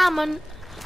I'm an,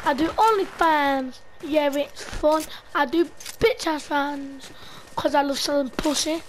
I do OnlyFans. Yeah, it's fun. I do bitch ass fans. Cause I love selling pussy.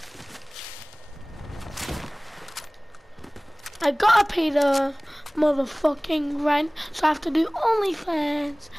I gotta pay the motherfucking rent, so I have to do OnlyFans.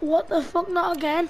What the fuck, not again?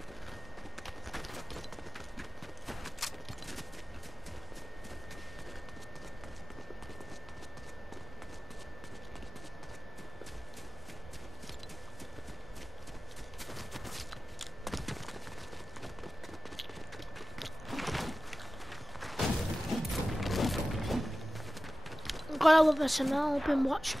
God, I love SML. I've been watching.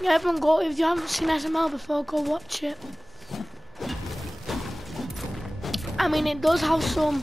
Yeah, everyone go. If you haven't seen SML before, go watch it. I mean, it does have some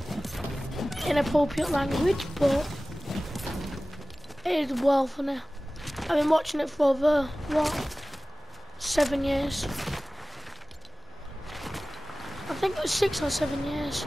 inappropriate language, but it is well funny. I've been watching it for over, what, seven years. I think it was six or seven years.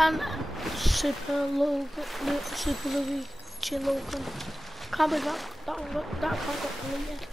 And Super Logan, Super Luigi Logan. Can't believe that that one got, that can't got deleted.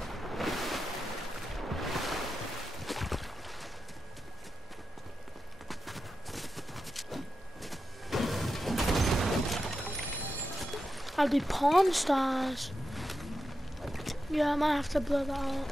I'll be Pawn Stars. Yeah, I might have to blur that out.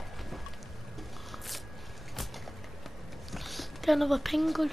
Get another penguin.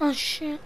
Oh shit.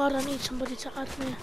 God, I need somebody to add me.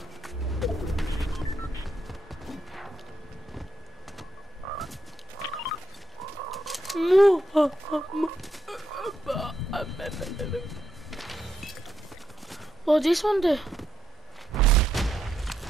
Well, this one do?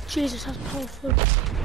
Jesus, that's powerful.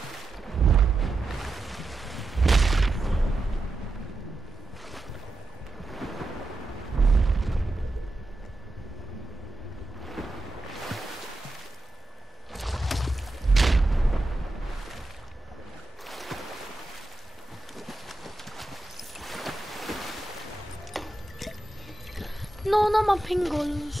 Not my pingles.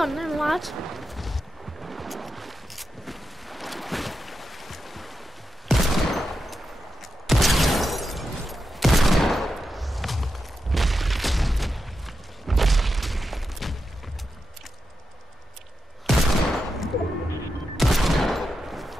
On then, lad.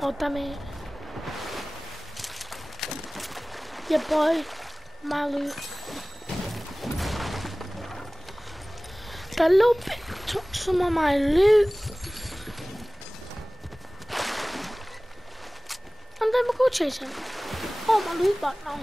Oh, damn it. Yeah, boy. My loot. Some of my loot. And then we go chasing. Oh, my loot back now.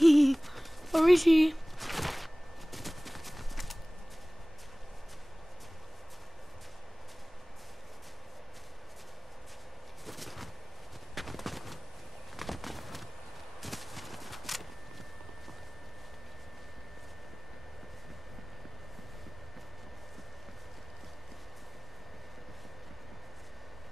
Where is he?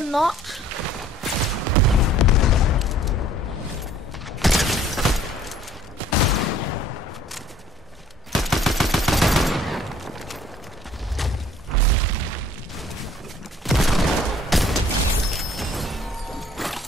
Or not.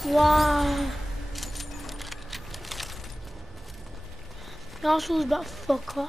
Wow. Arsenal's about fucker.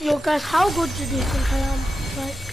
Yo guys, how good do you think I am? Like,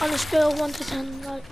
on a scale of 1 to 10, like,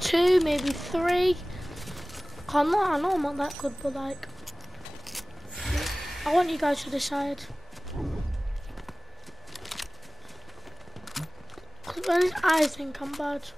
2, maybe 3. I'm not, I know I'm not that good, but like, I want you guys to decide. Cause at least I think I'm bad.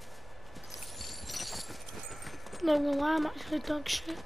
No, no, I'm actually dog shit.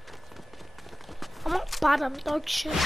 I'm not bad, I'm dog shit.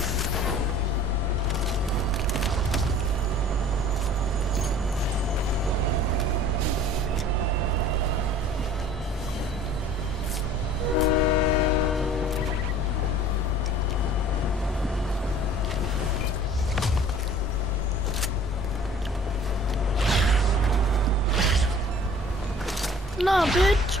Bitch.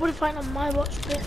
Would find on my watch, bitch.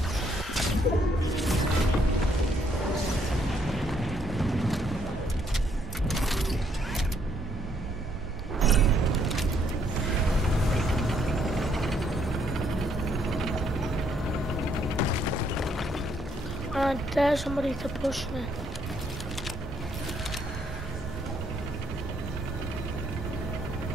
I dare somebody to push me.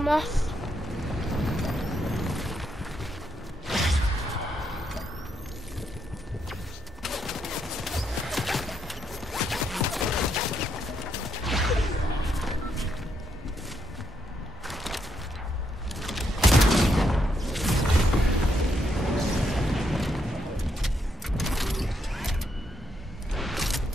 Ah,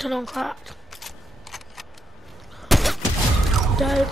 Button on cracked. Dead.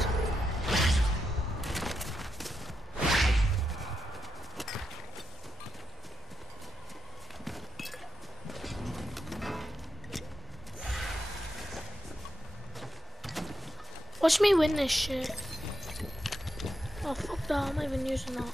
Watch me win this shit. Oh fuck that, I'm not even using that.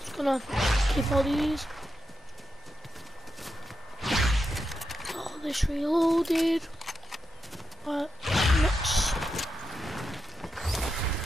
Just gonna keep all these. Oh, this reloaded. But next.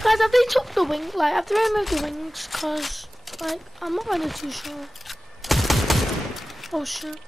Guys, have they took the wing? Like, have they removed the wings? Cause, like, I'm not really too sure. Oh shit.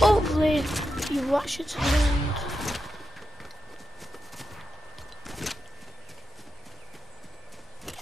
Hopefully you watch it to the end.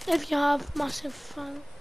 If you have, massive thanks.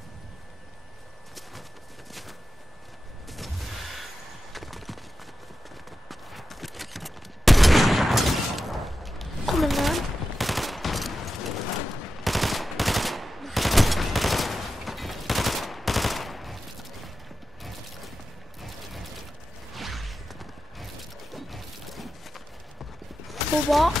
Full box.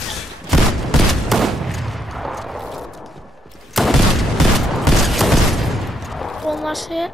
One last hit.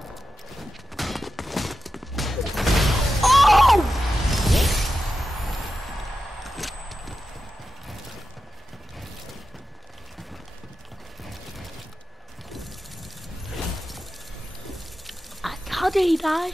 Oh! How did he die?